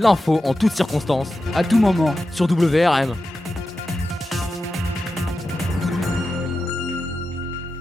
L'info en toutes circonstances, à tout moment. sur WRM.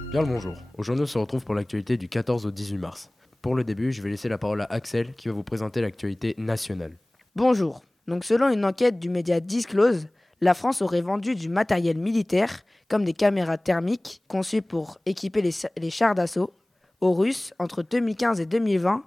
Bien le bonjour. Aujourd'hui, on se retrouve pour l'actualité du 14 au 18 mars. Pour le début, je vais laisser la parole à Axel qui va vous présenter l'actualité nationale. Bonjour. Donc selon une enquête du média Disclose, la France aurait vendu du matériel militaire, comme des caméras thermiques conçues pour équiper les, les chars d'assaut, aux Russes entre 2015 et 2020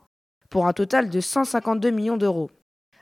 pour un total de 152 millions d'euros,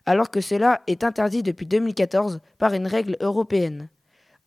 alors que cela est interdit depuis 2014 par une règle européenne.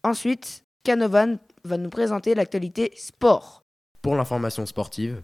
Ensuite, Canovan va nous présenter l'actualité sport. Pour l'information sportive,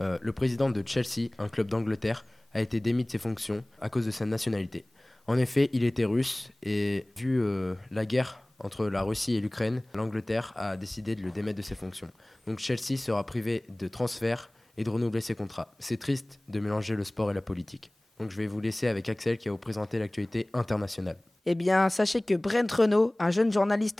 euh, le président de Chelsea, un club d'Angleterre, a été démis de ses fonctions à cause de sa nationalité. En effet, il était russe et vu euh, la guerre entre la Russie et l'Ukraine, l'Angleterre a décidé de le démettre de ses fonctions. Donc Chelsea sera privé de transfert et de renouveler ses contrats. C'est triste de mélanger le sport et la politique. Donc je vais vous laisser avec Axel qui va vous présenter l'actualité internationale. Eh bien, sachez que Brent Renault, un jeune journaliste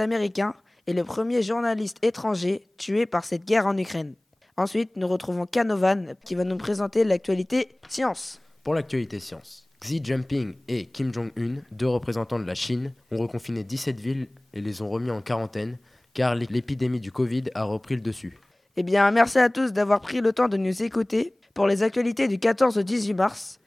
américain, est le premier journaliste étranger tué par cette guerre en Ukraine. Ensuite, nous retrouvons Canovan qui va nous présenter l'actualité science. Pour l'actualité science, Xi Jinping et Kim Jong-un, deux représentants de la Chine, ont reconfiné 17 villes et les ont remis en quarantaine car l'épidémie du Covid a repris le dessus. Eh bien, merci à tous d'avoir pris le temps de nous écouter. Pour les actualités du 14 au 18 mars,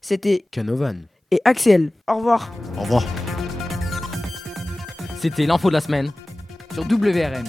c'était Canovan. et Axel. Au revoir. Au revoir. C'était l'info de la semaine. Sur WRM.